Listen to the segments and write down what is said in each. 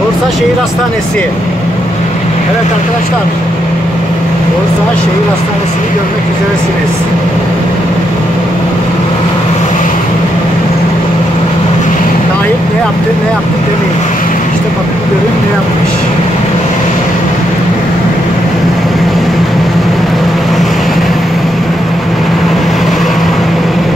Bursa Şehir Hastanesi. Evet arkadaşlar. Bursa Şehir Hastanesi'ni görmek üzeresiniz. Tayyip ne yaptı ne yaptı demeyin. İşte bakın görün ne yapmış.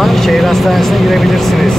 Oradan şehir hastanesine girebilirsiniz.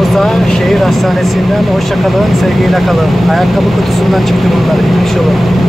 Bursa Şehir Hastanesi'nden hoşça kalın, sevgiyle kalın. Ayakkabı kutusundan çıktı bunlar, gitmiş olun.